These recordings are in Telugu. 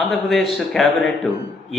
ఆంధ్రప్రదేశ్ క్యాబినెట్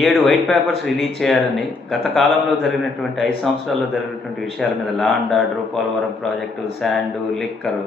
ఏడు వైట్ పేపర్స్ రిలీజ్ చేయాలని గత కాలంలో జరిగినటువంటి ఐదు సంవత్సరాల్లో జరిగినటువంటి విషయాల మీద law and order Polavaram project sand liquor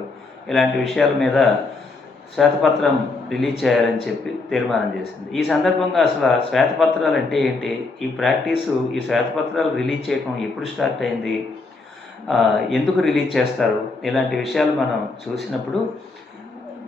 ఇలాంటి విషయాల మీద శ్వేతపత్రం రిలీజ్ చేయాలని చెప్పి తీర్మానం చేసింది. ఈ సందర్భంగా అసలు శ్వేతపత్రాలు అంటే ఏంటి? ఈ ప్రాక్టీసు ఈ శ్వేతపత్రాలు రిలీజ్ చేయడం ఎప్పుడు స్టార్ట్ అయింది? ఎందుకు రిలీజ్ చేస్తారు? ఇలాంటి విషయాలు మనం చూసినప్పుడు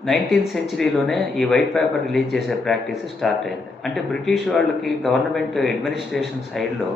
నైన్టీన్త్ సెంచరీలోనే ఈ వైట్ పేపర్ రిలీజ్ చేసే ప్రాక్టీస్ స్టార్ట్ అయింది. అంటే బ్రిటిష్ వాళ్ళకి గవర్నమెంట్ అడ్మినిస్ట్రేషన్ సైడ్లో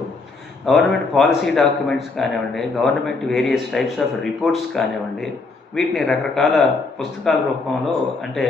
గవర్నమెంట్ పాలసీ డాక్యుమెంట్స్ కానివ్వండి government various types of reports కానివ్వండి వీటిని రకరకాల పుస్తకాల రూపంలో అంటే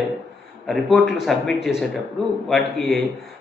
రిపోర్ట్లు సబ్మిట్ చేసేటప్పుడు వాటికి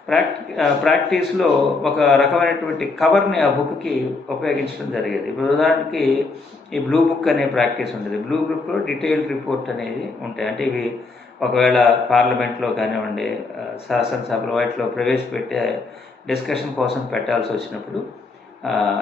ప్రాక్టి ప్రాక్టీస్లో ఒక రకమైనటువంటి కవర్ని ఆ బుక్కి ఉపయోగించడం జరిగేది. ఇప్పుడు ఉదాహరణకి ఈ బ్లూ బుక్ అనే ప్రాక్టీస్ ఉండేది. బ్లూ బుక్లో డీటెయిల్డ్ రిపోర్ట్ అనేది ఉంటాయి. అంటే ఇవి ఒకవేళ పార్లమెంట్లో కానివ్వండి శాసనసభలో వాటిలో ప్రవేశపెట్టే డిస్కషన్ కోసం పెట్టాల్సి వచ్చినప్పుడు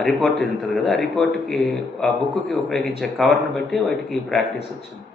రిపోర్ట్ ఇది ఉంటుంది కదా ఆ రిపోర్ట్కి ఆ బుక్కి ఉపయోగించే కవర్ని బట్టి వాటికి ప్రాక్టీస్ వచ్చింది.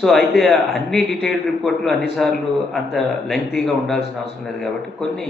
సో అయితే అన్ని డీటెయిల్డ్ రిపోర్ట్లు అన్నిసార్లు అంత లెంగ్తీగా ఉండాల్సిన అవసరం లేదు కాబట్టి కొన్ని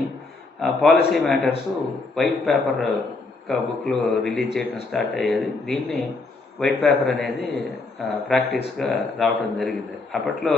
పాలసీ మ్యాటర్స్ వైట్ పేపర్ బుక్లో రిలీజ్ చేయడం స్టార్ట్ అయ్యేది. దీన్ని వైట్ పేపర్ అనేది ప్రాక్టీస్గా రావడం జరిగింది. అప్పట్లో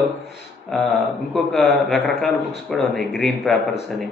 ఇంకొక రకరకాల బుక్స్ కూడా ఉన్నాయి. గ్రీన్ పేపర్స్ అని.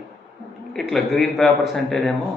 ఇట్లా గ్రీన్ పేపర్స్ అంటేనేమో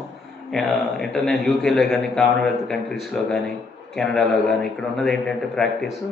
ఇంటర్నెట్ యూకేలో కానీ కామన్వెల్త్ కంట్రీస్లో కానీ కెనడాలో కానీ ఇక్కడ ఉన్నది ఏంటంటే ప్రాక్టీస్.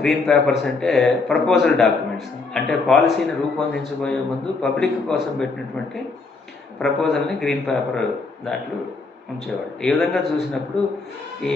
గ్రీన్ పేపర్స్ అంటే ప్రపోజల్ డాక్యుమెంట్స్. అంటే పాలసీని రూపొందించబోయే ముందు పబ్లిక్ కోసం పెట్టినటువంటి ప్రపోజల్ని గ్రీన్ పేపర్ దాంట్లో ఉంచేవాళ్ళు. ఈ విధంగా చూసినప్పుడు ఈ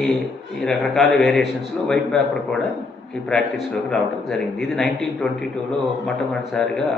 ఈ రకరకాల వేరియేషన్స్లో వైట్ పేపర్ కూడా ఈ ప్రాక్టీస్లోకి రావడం జరిగింది. ఇది నైన్టీన్ ట్వంటీ టూలో మొట్టమొదటిసారిగా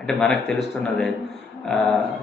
అంటే మనకు తెలుస్తున్నదే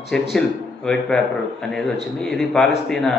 చర్చిల్ వైట్ పేపర్ అనేది వచ్చింది. ఇది పాలస్తీనా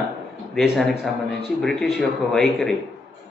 దేశానికి సంబంధించి బ్రిటిష్ యొక్క వైఖరి.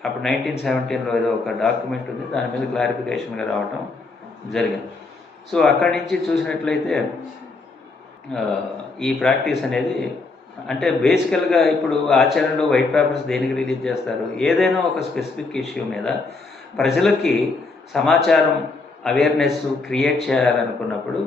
అప్పుడు నైన్టీన్ సెవెంటీన్లో ఏదో ఒక డాక్యుమెంట్ ఉంది. దాని మీద క్లారిఫికేషన్గా రావటం జరిగింది. సో అక్కడి నుంచి చూసినట్లయితే ఈ ప్రాక్టీస్ అనేది అంటే బేసికల్గా ఇప్పుడు ఆచరణలో వైట్ పేపర్స్ దేనికి రిలీజ్ చేస్తారు? ఏదైనా ఒక స్పెసిఫిక్ ఇష్యూ మీద ప్రజలకి సమాచారం అవేర్నెస్ క్రియేట్ చేయాలనుకున్నప్పుడు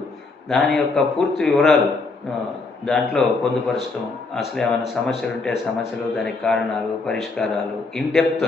దాని యొక్క పూర్తి వివరాలు దాంట్లో పొందుపరచడం అసలు ఏమైనా సమస్యలు ఉంటే సమస్యలు దానికి కారణాలు పరిష్కారాలు ఇన్ డెప్త్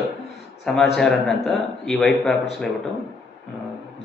సమాచారాన్ని అంతా ఈ వైట్ పేపర్స్లో ఇవ్వటం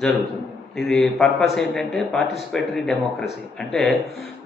జరుగుతుంది. ఇది పర్పస్ ఏంటంటే పార్టిసిపేటరీ డెమోక్రసీ అంటే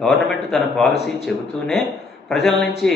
గవర్నమెంట్ తన పాలసీ చెబుతూనే ప్రజల నుంచి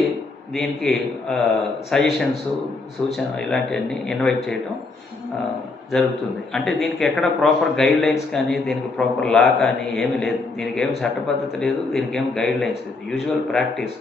దీనికి సజెషన్స్ సూచన ఇలాంటివన్నీ ఇన్వైట్ చేయటం జరుగుతుంది. అంటే దీనికి ఎక్కడ ప్రాపర్ గైడ్ లైన్స్ కానీ దీనికి ప్రాపర్ లా కానీ ఏమీ లేదు. దీనికి ఏమి చట్టపద్ధతి లేదు దీనికి ఏమి గైడ్ లైన్స్ లేదు. యూజువల్ ప్రాక్టీస్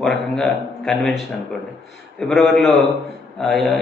ఓ రకంగా కన్వెన్షన్ అనుకోండి. ఫిబ్రవరిలో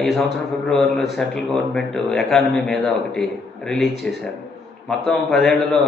ఈ సంవత్సరం ఫిబ్రవరిలో సెంట్రల్ గవర్నమెంట్ ఎకానమీ మీద ఒకటి రిలీజ్ చేశారు. మొత్తం పదేళ్ళలో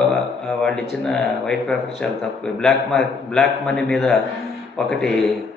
వాళ్ళు ఇచ్చిన వైట్ పేపర్ చాలా తక్కువ. బ్లాక్ మార్క్ బ్లాక్ మనీ మీద ఒకటి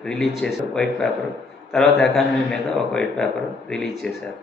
రిలీజ్ చేశారు వైట్ పేపర్. తర్వాత ఎకానమీ మీద ఒక వైట్ పేపర్ రిలీజ్ చేశారు.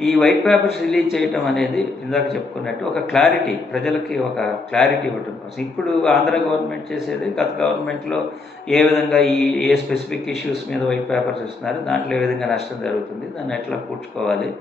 ఈ వైట్ పేపర్స్ రిలీజ్ చేయటం అనేది ఇందాక చెప్పుకున్నట్టు ఒక క్లారిటీ ప్రజలకి ఒక క్లారిటీ ఇవ్వటం కోసం ఇప్పుడు ఆంధ్ర గవర్నమెంట్ చేసేది గత గవర్నమెంట్లో ఏ విధంగా ఈ ఏ స్పెసిఫిక్ ఇష్యూస్ మీద వైట్ పేపర్స్ ఇస్తున్నారు దాంట్లో ఏ విధంగా నష్టం జరుగుతుంది దాన్ని ఎట్లా కూర్చుకోవాలి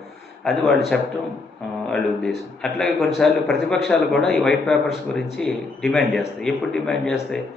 అది వాళ్ళు చెప్పటం వాళ్ళ ఉద్దేశం. అట్లాగే కొన్నిసార్లు ప్రతిపక్షాలు కూడా ఈ వైట్ పేపర్స్ గురించి డిమాండ్ చేస్తాయి. ఎప్పుడు డిమాండ్ చేస్తాయి?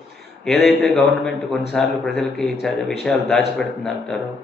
ఏదైతే గవర్నమెంట్ కొన్నిసార్లు ప్రజలకి చ- విషయాలు దాచిపెడుతుంది అంటారో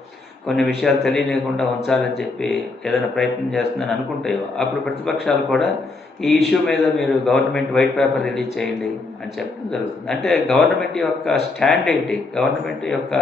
కొన్ని విషయాలు తెలియలేకుండా ఉంచాలని చెప్పి ఏదైనా ప్రయత్నం చేస్తుందని అనుకుంటాయో అప్పుడు ప్రతిపక్షాలు కూడా ఈ ఇష్యూ మీద మీరు గవర్నమెంట్ వైట్ పేపర్ రిలీజ్ చేయండి అని చెప్పడం జరుగుతుంది. అంటే గవర్నమెంట్ యొక్క స్టాండ్ ఏంటి? గవర్నమెంట్ యొక్క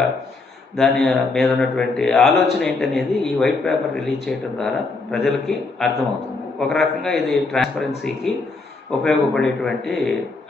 దాని మీద ఉన్నటువంటి ఆలోచన ఏంటనేది ఈ వైట్ పేపర్ రిలీజ్ చేయడం ద్వారా ప్రజలకి అర్థమవుతుంది. ఒక రకంగా ఇది ట్రాన్స్పరెన్సీకి ఉపయోగపడేటువంటి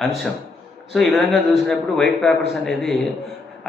అంశం. సో ఈ విధంగా చూసినప్పుడు వైట్ పేపర్స్ అనేది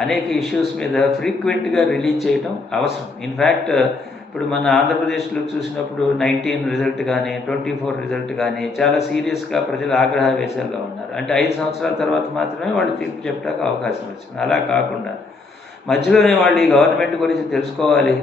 అనేక ఇష్యూస్ మీద ఫ్రీక్వెంట్గా రిలీజ్ చేయడం అవసరం. ఇన్ఫ్యాక్ట్ ఇప్పుడు మన ఆంధ్రప్రదేశ్లో చూసినప్పుడు నైన్టీన్ రిజల్ట్ కానీ ట్వంటీ ఫోర్ రిజల్ట్ కానీ చాలా సీరియస్గా ప్రజలు ఆగ్రహ వేశాల్లో ఉన్నారు. అంటే ఐదు సంవత్సరాల తర్వాత మాత్రమే వాళ్ళు తీర్పు చెప్పడానికి అవకాశం వచ్చింది. అలా కాకుండా మధ్యలోనే వాళ్ళు ఈ గవర్నమెంట్ గురించి తెలుసుకోవాలి.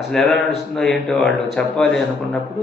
అసలు ఎలా నడుస్తుందో ఏంటో వాళ్ళు చెప్పాలి అనుకున్నప్పుడు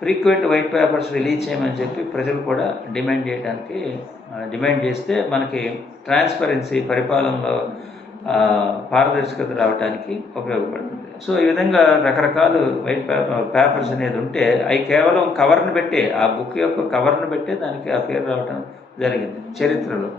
ఫ్రీక్వెంట్ వైట్ పేపర్స్ రిలీజ్ చేయమని చెప్పి ప్రజలు కూడా డిమాండ్ చేయడానికి డిమాండ్ చేస్తే మనకి ట్రాన్స్పరెన్సీ పరిపాలనలో పారదర్శకత రావడానికి ఉపయోగపడుతుంది. సో ఈ విధంగా రకరకాలు వైట్ పేపర్ పేపర్స్ అనేది ఉంటే అవి కేవలం కవర్ని పెట్టే ఆ బుక్ యొక్క కవర్ని పెట్టే దానికి ఆ పేరు రావడం జరిగింది చరిత్రలో.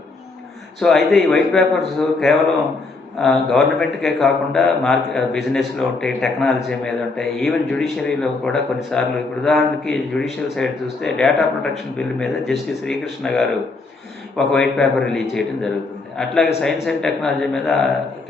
సో అయితే ఈ వైట్ పేపర్స్ కేవలం గవర్నమెంట్కే కాకుండా మార్కెట్ బిజినెస్లో ఉంటాయి టెక్నాలజీ మీద ఉంటాయి ఈవెన్ జ్యుడిషియరీలో కూడా కొన్నిసార్లు ఇప్పుడు ఉదాహరణకి జ్యుడిషియల్ సైడ్ చూస్తే డేటా ప్రొటెక్షన్ బిల్ మీద జస్టిస్ శ్రీకృష్ణ గారు ఒక వైట్ పేపర్ రిలీజ్ చేయడం జరుగుతుంది. అట్లాగే సైన్స్ అండ్ టెక్నాలజీ మీద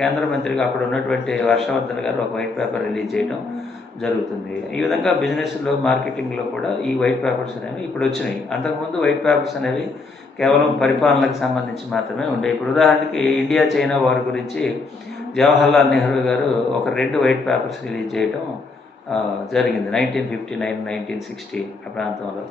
కేంద్ర మంత్రిగా అప్పుడు ఉన్నటువంటి హర్షవర్ధన్ గారు ఒక వైట్ పేపర్ రిలీజ్ చేయడం జరుగుతుంది. ఈ విధంగా బిజినెస్లో మార్కెటింగ్లో కూడా ఈ వైట్ పేపర్స్ అనేవి ఇప్పుడు వచ్చినాయి. అంతకుముందు వైట్ పేపర్స్ అనేవి కేవలం పరిపాలనకు సంబంధించి మాత్రమే ఉండే ఇప్పుడు ఉదాహరణకి ఇండియా చైనా వార్ గురించి జవహర్లాల్ నెహ్రూ గారు ఒక రెండు వైట్ పేపర్స్ రిలీజ్ చేయడం జరిగింది. Nineteen fifty nine nineteen sixty ఆ ప్రాంతంలో.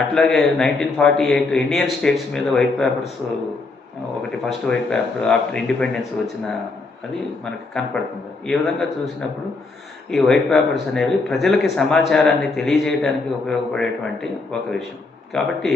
అట్లాగే nineteen forty eight Indian states మీద వైట్ పేపర్స్ ఒకటి first white paper after independence వచ్చిన అది మనకు కనపడుతుంది. ఈ విధంగా చూసినప్పుడు ఈ వైట్ పేపర్స్ అనేవి ప్రజలకి సమాచారాన్ని తెలియజేయడానికి ఉపయోగపడేటువంటి ఒక విషయం. కాబట్టి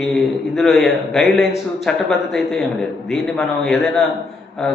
ఈ ఇందులో గైడ్ లైన్స్ చట్టబద్ధత అయితే ఏమి లేదు. దీన్ని మనం ఏదైనా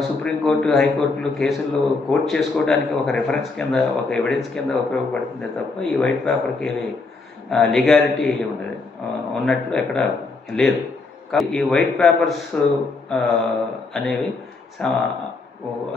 సుప్రీంకోర్టు హైకోర్టులు కేసుల్లో కోర్ట్ చేసుకోవడానికి ఒక రెఫరెన్స్ కింద ఒక ఎవిడెన్స్ కింద ఉపయోగపడుతుందే తప్ప ఈ వైట్ పేపర్కి లీగాలిటీ ఉన్నది ఉన్నట్లు ఎక్కడ లేదు. ఈ వైట్ పేపర్స్ అనేవి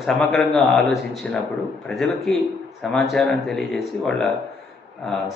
సమగ్రంగా ఆలోచించినప్పుడు ప్రజలకి సమాచారాన్ని తెలియజేసి వాళ్ళ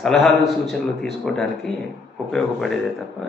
సలహాలు సూచనలు తీసుకోవడానికి ఉపయోగపడేదే తప్ప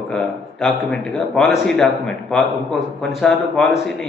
ఒక డాక్యుమెంట్గా పాలసీ డాక్యుమెంట్ పా ఇంకో కొన్నిసార్లు పాలసీని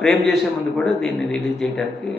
ఫ్రేమ్ చేసే ముందు కూడా దీన్ని రిలీజ్ చేయడానికి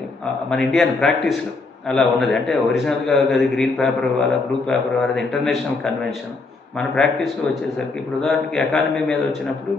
మన ఇండియన్ ప్రాక్టీస్లో అలా ఉన్నది. అంటే ఒరిజినల్గా అది గ్రీన్ పేపర్ ఇవ్వాలా బ్లూ పేపర్ ఇవ్వాలి ఇంటర్నేషనల్ కన్వెన్షన్ మన ప్రాక్టీస్లో వచ్చేసరికి ఇప్పుడు ఉదాహరణకి ఎకానమీ మీద వచ్చినప్పుడు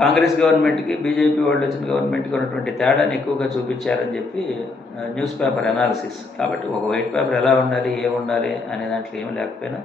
కాంగ్రెస్ గవర్నమెంట్కి బీజేపీ వాళ్ళు వచ్చిన గవర్నమెంట్కి ఉన్నటువంటి తేడాని ఎక్కువగా చూపించారని చెప్పి న్యూస్ పేపర్ అనాలిసిస్. కాబట్టి ఒక వైట్ పేపర్ ఎలా ఉండాలి ఏముండాలి ఉండాలి అనే దాంట్లో ఏమి లేకపోయినా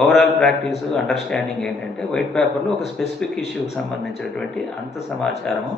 ఓవరాల్ ప్రాక్టీస్ అండర్స్టాండింగ్ ఏంటంటే వైట్ పేపర్లో ఒక స్పెసిఫిక్ ఇష్యూకి సంబంధించినటువంటి అంత సమాచారము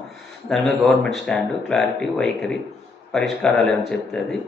దాని మీద గవర్నమెంట్ స్టాండు క్లారిటీ వైఖరి పరిష్కారాలు ఏమైనా చెప్తే అది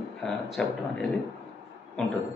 చెప్పడం అనేది ఉంటుంది.